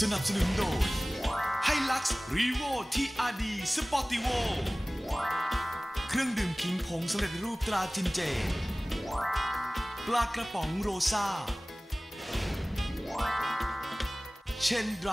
สนับสนุนโดย Hilux Revo TRD Sportivo เครื่องดื่มขิงผงสำเร็จรูปตราจินเจน ปลากระป๋องโรซาเชนไดร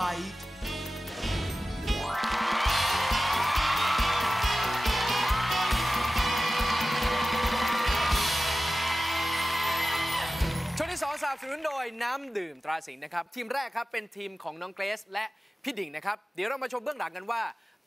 นับสนุนโดยน้ำดื่มตราสิงห์นะครับ ทีมแรกครับเป็นทีมของน้องเกรซและพี่ดิ่งนะครับ เดี๋ยวเรามาชมเบื้องหลังกันว่า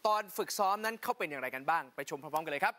ตอนฝึกซ้อมนั้นเขาเป็นอย่างไรกันบ้าง ไปชมพร้อมๆกันเลยครับ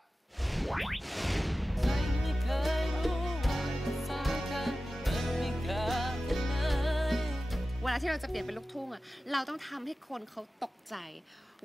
เวลาที่เราจะเปลี่ยนเป็นลูกทุ่งอะเราต้องทำให้คนเขาตกใจ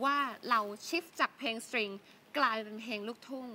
ว่าเราชิฟจากเพลงสตริงกลายเป็นเพลงลูกทุ่ง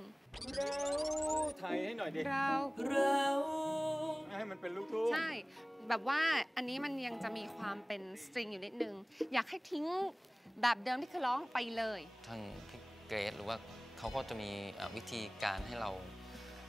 เราไทยให้หน่อยดิ เรา เรา ให้มันเป็นลูกทุ่งใช่ แบบว่าอันนี้มันยังจะมีความเป็นสตริงอยู่นิดนึง อยากให้ทิ้งแบบเดิมที่เคยร้องไปเลย ทางพี่เกรดหรือว่าเขาก็จะมีอะวิธีการให้เรา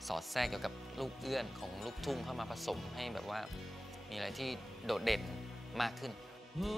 สอดแทรกเกี่ยวกับลูกเอื้อนของลูกทุ่งเข้ามาผสมให้แบบว่ามีอะไรที่โดดเด่นมากขึ้นโอ้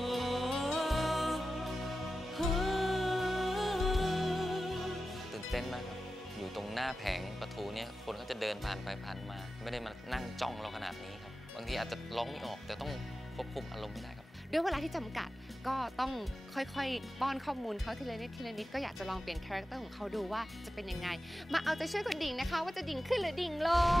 ตื่นเต้นมากครับ อยู่ตรงหน้าแผงประตูเนี่ยคนก็จะเดินผ่านไปผ่านมา ไม่ได้มานั่งจ้องเราขนาดนี้ครับบางทีอาจจะร้องไม่ออกแต่ต้องควบคุมอารมณ์ให้ได้ครับด้วยเวลาที่จำกัดก็ต้องค่อยๆป้อนข้อมูลเขาทีละนิดทีละนิดก็อยากจะลองเปลี่ยน character ของเขาดูว่าจะเป็นยังไง มาเอาใจช่วยคุณดิ่งนะคะ ว่าจะดิ่งขึ้นหรือดิ่งลง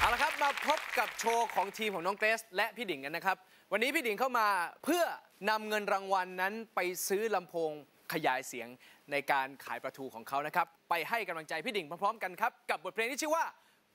เอาละครับมาพบกับโชว์ของทีมของน้องเกรซและพี่ดิ่งกันนะครับ วันนี้พี่ดิ่งเข้ามาเพื่อนำเงินรางวัลนั้นไปซื้อลำโพง ขยายเสียงในการขายประทูของเขานะครับ ไปให้กำลังใจพี่ดิ่งพร้อมๆกันครับ กับบทเพลงที่ชื่อว่า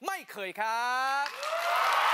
ไม่เคยครับ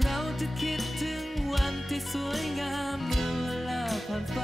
เราจะคิดถึงวันที่สวยงามเมื่อเวลาผ่านไป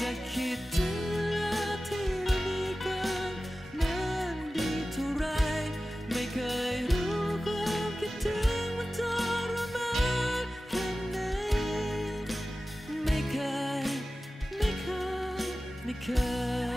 จะคิดถึงเวลาที่เรามีกันนานดีเท่าไร ไม่เคยรู้ความคิดถึงมันทรมานแค่ไหน ไม่เคย ไม่เคย ไม่เคย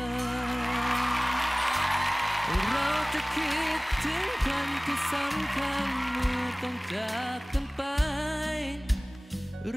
จะคิดถึงคนที่สำคัญเมื่อต้องจากกันไป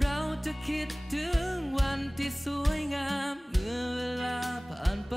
เราจะคิดถึงวันที่สวยงามเมื่อเวลาผ่านไป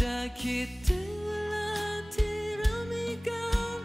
จะคิดถึงเวลาที่เรามีกัน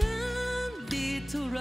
นั้นดีเท่าไร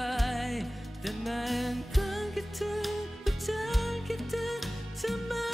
แต่นานครั้งคิดถึงว่าฉันคิดถึงเธอมา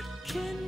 กแค่ไหน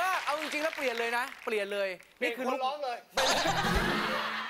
มาก เอาจริงๆแล้วเปลี่ยนเลยนะ เปลี่ยนเลย นี่คือลุกร้องเลย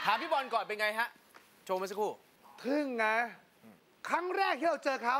ถามพี่บอลก่อนเป็นไงฮะ โชว์เมื่อสักครู่ ทึ่งนะ ครั้งแรกที่เราเจอเขา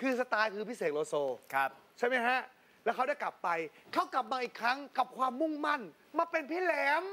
คือสไตล์คือพิเศษโลโซ ครับ ใช่ไหมฮะ แล้วเขาได้กลับไป เขากลับมาอีกครั้งกับความมุ่งมั่น มาเป็นพี่แหลม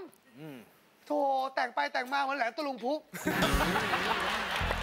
โธ่แต่งไปแต่งมาเหมือนแหลมตะลุงพุก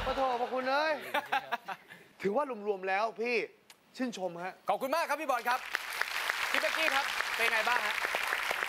ปะโถพระคุณเลย ถือว่ารวมๆแล้วพี่ชื่นชมฮะ ขอบคุณมากครับพี่บอลครับ พี่เป๊กกี้ครับเป็นไงบ้างฮะ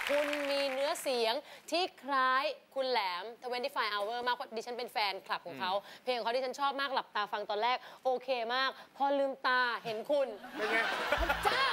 คุณมีเนื้อเสียงที่คล้ายคุณแหลม 25 hour มากเพราะดิฉันเป็นแฟนคลับของเขา เพลงของเขาที่ฉันชอบมากหลับตาฟังตอนแรก โอเคมาก พอลืมตาเห็นคุณ เป็นไง เจ้า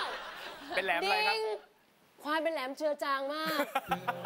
เป็นแหลมอะไรครับดิ้งความเป็นแหลมเจือจางมาก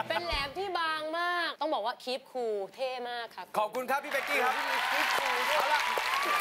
เป็นแหลมที่บางมาก ต้องบอกว่าคีปคูลเท่มากค่ะขอบคุณครับพี่เป๊กกี้ครับkeep cool เอาละ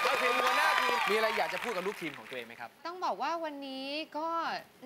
เราถึงหัวหน้าทีม มีอะไรอยากจะพูดกับลูกทีมของตัวเองไหมครับ ต้องบอกว่าวันนี้ก็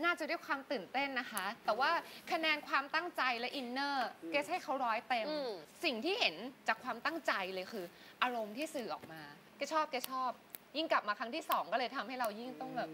น่าจะด้วยความตื่นเต้นนะคะ แต่ว่าคะแนนความตั้งใจและ inner เกรซให้เขาร้อยเต็มอืมสิ่งที่เห็นจากความตั้งใจเลยคือ อารมณ์ที่สื่อออกมาเกรซชอบเกรซชอบ ยิ่งกลับมาครั้งที่สองก็เลยทำให้เรายิ่งต้องแบบ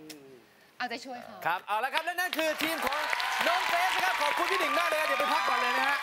เอาใจช่วยเขาครับ เอาละครับ และนั่นคือทีมของ น้องเกรซนะครับขอบคุณพี่ดิ่งมากเลยนะเดี๋ยวไปพักก่อนเลยนะฮะ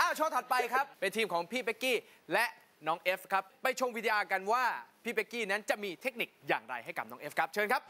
อ้าวโชว์ถัดไปครับ เป็นทีมของพี่เป๊กกี้และน้องเอฟครับ ไปชม VTR กันว่า พี่เป๊กกี้นั้นจะมีเทคนิคอย่างไรให้กับน้องเอฟครับ เชิญครับ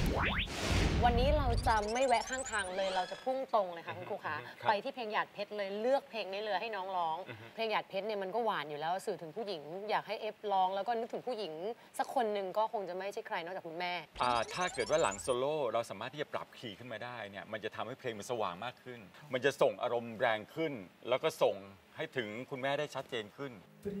วันนี้เราจะไม่แวะข้างทางเลยเราจะพุ่งตรงเลยค่ะคุณครูคะไปที่เพลงหยาดเพชรเลยเลือกเพลงนี้เลยให้น้องร้อง เพลงหยาดเพชรเนี่ยมันก็หวานอยู่แล้วสื่อถึงผู้หญิง อยากให้เอฟร้องแล้วก็นึกถึงผู้หญิง สักคนหนึ่งก็คงจะไม่ใช่ใครนอกจากคุณแม่อ่าถ้าเกิดว่าหลังโซโล่เราสามารถที่จะปรับ key ขึ้นมาได้เนี่ยมันจะทำให้เพลงมันสว่างมากขึ้น มันจะส่งอารมณ์แรงขึ้น แล้วก็ส่งให้ถึงคุณแม่ได้ชัดเจนขึ้นเปรี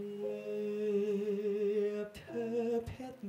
ยบเธอเพชร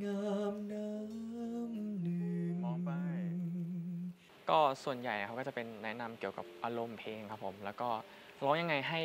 งามน้ำหนึ่งมองไป ก็ส่วนใหญ่เขาก็จะเป็นแนะนำเกี่ยวกับอารมณ์เพลงครับผม แล้วก็ร้องยังไงให้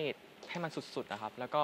ให้มันสุดๆนะครับ แล้วก็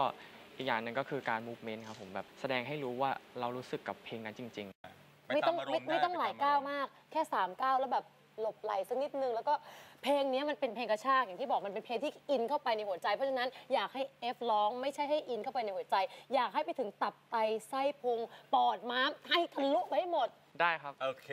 อีกอย่างหนึ่งก็คือการมูฟเมนต์ครับผมแบบแสดงให้รู้ว่าเรารู้สึกกับเพลงนั้นจริง ๆ ไม่ต้องปาารไม่ณ์ไม่ด้ต้องหลายไปก้าวอรณ์มาก แค่3ก้าวแล้วแบบ หลบไหลสักนิดนึง แล้วก็เพลงนี้มันเป็นเพลงกระชากอย่างที่บอกมันเป็นเพลงที่อินเข้าไปในหัวใจ เพราะฉะนั้นอยากให้เอฟร้องไม่ใช่ให้อินเข้าไปในหัวใจ อยากให้ไปถึงตับไตไส้พุงปอดม้ามให้ทะลุไปให้หมดได้ครับโอเค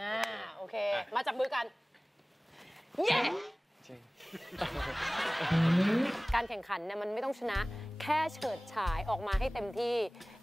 นะโอเคอะมาจับมือกันเย้จริงการแข่งขันเนี่ยมันไม่ต้องชนะ แค่เฉิดฉายออกมาให้เต็มที่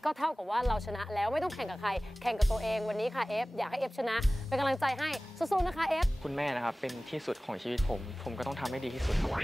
ก็เท่ากับว่าเราชนะแล้วไม่ต้องแข่งกับใคร แข่งกับตัวเองวันนี้ค่ะเอฟอยากให้เอฟชนะ เป็นกำลังใจให้สู้ๆนะคะเอฟคุณแม่นะครับเป็นที่สุดของชีวิตผม ผมก็ต้องทำให้ดีที่สุดครับ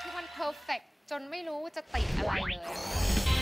คือมันเพอร์เฟกจนไม่รู้จะติอะไรเลยอะ